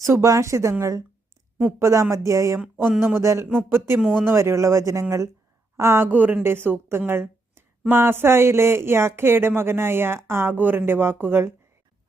സുഭാഷിതങ്ങൾ. മുപ്പതാം അധ്യായം ഒന്ന് മുതൽ മുപ്പത്തിമൂന്ന് വരെയുള്ള വചനങ്ങൾ. ആഗൂറിന്റെ സൂക്തങ്ങൾ. മാസായിലെ യാക്കയുടെ മകനായ ആഗൂറിന്റെ വാക്കുകൾ.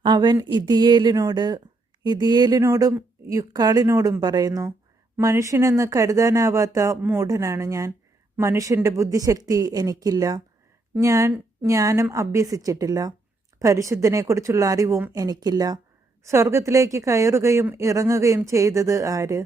അവൻ ഇതിയേലിനോട് ഇതിയേലിനോടും യുക്കാളിനോടും പറയുന്നു മനുഷ്യനെന്ന് കരുതാനാവാത്ത മൂഢനാണ് ഞാൻ. മനുഷ്യന്റെ ബുദ്ധിശക്തി എനിക്കില്ല. ഞാൻ ജ്ഞാനം അഭ്യസിച്ചിട്ടില്ല. പരിശുദ്ധനെക്കുറിച്ചുള്ള അറിവും എനിക്കില്ല. സ്വർഗത്തിലേക്ക് കയറുകയും ഇറങ്ങുകയും ചെയ്തത് ആര്?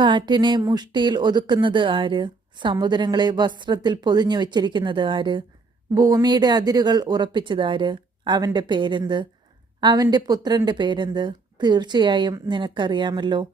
കാറ്റിനെ മുഷ്ടിയിൽ ഒതുക്കുന്നത് ആര്? സമുദ്രങ്ങളെ വസ്ത്രത്തിൽ പൊതിഞ്ഞു വച്ചിരിക്കുന്നത് ആര്? ഭൂമിയുടെ അതിരുകൾ ഉറപ്പിച്ചത് ആര്? അവന്റെ പേരെന്ത്? അവന്റെ പുത്രന്റെ പേരെന്ത്? തീർച്ചയായും നിനക്കറിയാമല്ലോ.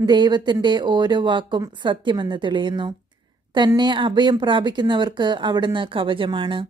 ദൈവത്തിന്റെ ഓരോ വാക്കും സത്യമെന്ന് തെളിയുന്നു. തന്നെ അഭയം പ്രാപിക്കുന്നവർക്ക് അവിടുന്ന് കവചമാണ്.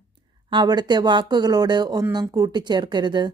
അവിടുത്തെ വാക്കുകളോട് ഒന്നും കൂട്ടിച്ചേർക്കരുത്.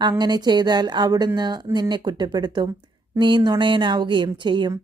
അങ്ങനെ ചെയ്താൽ അവിടുന്ന് നിന്നെ കുറ്റപ്പെടുത്തും. നീ നുണയനാവുകയും ചെയ്യും.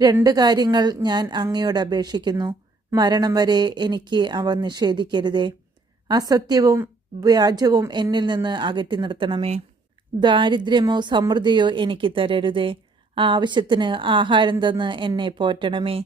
രണ്ട് കാര്യങ്ങൾ ഞാൻ അങ്ങയോട് അപേക്ഷിക്കുന്നു. മരണം വരെ എനിക്ക് അവ നിഷേധിക്കരുതേ. അസത്യവും വ്യാജവും എന്നിൽ നിന്ന് അകറ്റി നിർത്തണമേ. ദാരിദ്ര്യമോ സമൃദ്ധിയോ എനിക്ക് തരരുതേ. ആവശ്യത്തിന് ആഹാരം തന്ന് എന്നെ പോറ്റണമേ.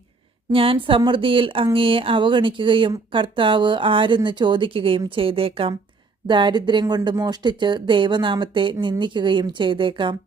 ഞാൻ സമൃദ്ധിയിൽ അങ്ങയെ അവഗണിക്കുകയും കർത്താവ് ആരെന്ന് ചോദിക്കുകയും ചെയ്തേക്കാം. ദാരിദ്ര്യം കൊണ്ട് മോഷ്ടിച്ച് ദൈവനാമത്തെ നിന്ദിക്കുകയും ചെയ്തേക്കാം.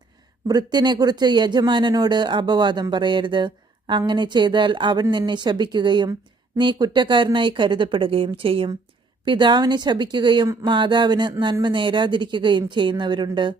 വൃത്തിനെക്കുറിച്ച് യജമാനനോട് അപവാദം പറയരുത്. അങ്ങനെ ചെയ്താൽ അവൻ നിന്നെ ശപിക്കുകയും നീ കുറ്റക്കാരനായി കരുതപ്പെടുകയും ചെയ്യും. പിതാവിനെ ശപിക്കുകയും മാതാവിന് നന്മ നേരാതിരിക്കുകയും ചെയ്യുന്നവരുണ്ട്.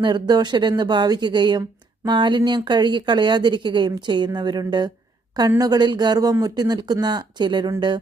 നിർദോഷരെന്ന് ഭാവിക്കുകയും മാലിന്യം കഴുകി കളയാതിരിക്കുകയും ചെയ്യുന്നവരുണ്ട്. കണ്ണുകളിൽ ഗർവം മുറ്റി നിൽക്കുന്ന ചിലരുണ്ട്.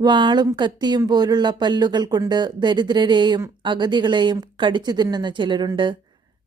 വാളും കത്തിയും പോലുള്ള പല്ലുകൾ കൊണ്ട് ദരിദ്രരെയും അഗതികളെയും കടിച്ചു തിന്നുന്ന ചിലരുണ്ട്.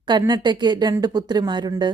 കന്നട്ടയ്ക്ക് രണ്ട് പുത്രിമാരുണ്ട്.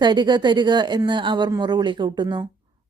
തരിക തരിക എന്ന് അവർ മുറവിളി കൂട്ടുന്നു.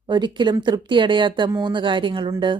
ഒരിക്കലും തൃപ്തിയടയാത്ത മൂന്ന് കാര്യങ്ങളുണ്ട്.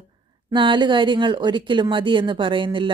നാല് കാര്യങ്ങൾ ഒരിക്കലും മതിയെന്ന് പറയുന്നില്ല.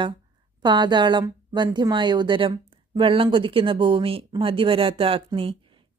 പാതാളം വന്ധ്യമായ ഉദരം വെള്ളം കൊതിക്കുന്ന ഭൂമി മതിവരാത്ത അഗ്നി.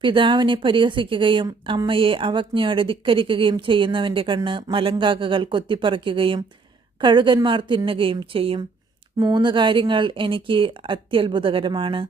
പിതാവിനെ പരിഹസിക്കുകയും അമ്മയെ അവജ്ഞയോടെ ധിക്കരിക്കുകയും ചെയ്യുന്നവന്റെ കണ്ണ് മലങ്കാക്കകൾ കൊത്തിപ്പറിക്കുകയും കഴുകന്മാർ തിന്നുകയും ചെയ്യും. മൂന്ന് കാര്യങ്ങൾ എനിക്ക് അത്യത്ഭുതകരമാണ്.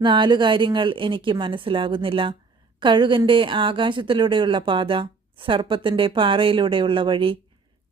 നാല് കാര്യങ്ങൾ എനിക്ക് മനസ്സിലാകുന്നില്ല. കഴുകന്റെ ആകാശത്തിലൂടെയുള്ള പാത സർപ്പത്തിന്റെ പാറയിലൂടെയുള്ള വഴി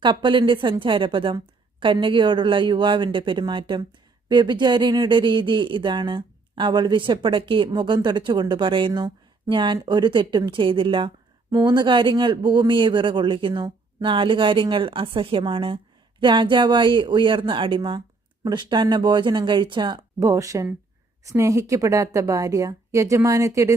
കപ്പലിന്റെ സഞ്ചാരപഥം കന്യകയോടുള്ള യുവാവിന്റെ പെരുമാറ്റം. വ്യഭിചാരിണിയുടെ രീതി ഇതാണ്. അവൾ വിശപ്പടക്കി മുഖം തുടച്ചുകൊണ്ട് പറയുന്നു ഞാൻ ഒരു തെറ്റും ചെയ്തില്ല. മൂന്ന് കാര്യങ്ങൾ ഭൂമിയെ വിറകൊള്ളിക്കുന്നു. നാല് കാര്യങ്ങൾ അസഹ്യമാണ്. രാജാവായി ഉയർന്ന അടിമ. മൃഷ്ടാന്ന ഭോജനം കഴിച്ച ഭോഷൻ. സ്നേഹിക്കപ്പെടാത്ത ഭാര്യ. യജമാനത്തിയുടെ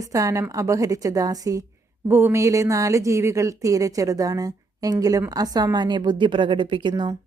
സ്ഥാനം അപഹരിച്ച ദാസി. ഭൂമിയിലെ നാല് ജീവികൾ തീരെ ചെറുതാണ്. എങ്കിലും അസാമാന്യ ബുദ്ധി പ്രകടിപ്പിക്കുന്നു.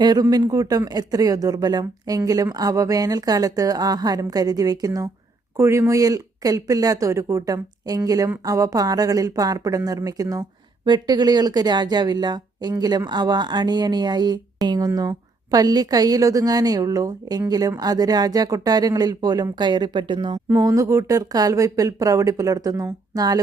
എറുമ്പിൻകൂട്ടം എത്രയോ ദുർബലം. എങ്കിലും അവ വേനൽക്കാലത്ത് ആഹാരം കരുതി വയ്ക്കുന്നു. കുഴിമുയൽ കെൽപ്പില്ലാത്ത ഒരു കൂട്ടം. എങ്കിലും അവ പാറകളിൽ പാർപ്പിടം നിർമ്മിക്കുന്നു. വെട്ടുകിളികൾക്ക് രാജാവില്ല. എങ്കിലും അവ അണിയണിയായി നീങ്ങുന്നു. പല്ലി കയ്യിലൊതുങ്ങാനേയുള്ളൂ എങ്കിലും അത് രാജാ കൊട്ടാരങ്ങളിൽ പോലും കയറിപ്പറ്റുന്നു. മൂന്ന് കൂട്ടർ കാൽവയ്പിൽ പ്രൗഢി പുലർത്തുന്നു. നാല്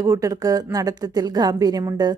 കൂട്ടർക്ക് നടത്തത്തിൽ ഗാംഭീര്യമുണ്ട്.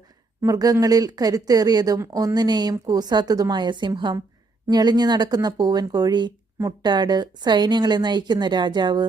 മൃഗങ്ങളിൽ കരുത്തേറിയതും ഒന്നിനെയും കൂസാത്തതുമായ സിംഹം. ഞെളിഞ്ഞു നടക്കുന്ന പൂവൻ കോഴി മുട്ടാട് സൈന്യങ്ങളെ നയിക്കുന്ന രാജാവ്.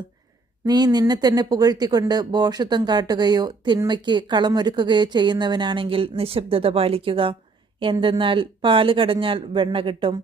നീ നിന്നെ തന്നെ പുകഴ്ത്തിക്കൊണ്ട് ബോഷത്വം കാട്ടുകയോ തിന്മയ്ക്ക് കളമൊരുക്കുകയോ ചെയ്യുന്നവനാണെങ്കിൽ നിശബ്ദത പാലിക്കുക. എന്തെന്നാൽ പാൽ കടഞ്ഞാൽ വെണ്ണ കിട്ടും.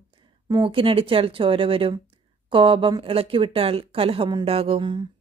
മൂക്കിനടിച്ചാൽ ചോര വരും. കോപം ഇളക്കിവിട്ടാൽ കലഹമുണ്ടാകും.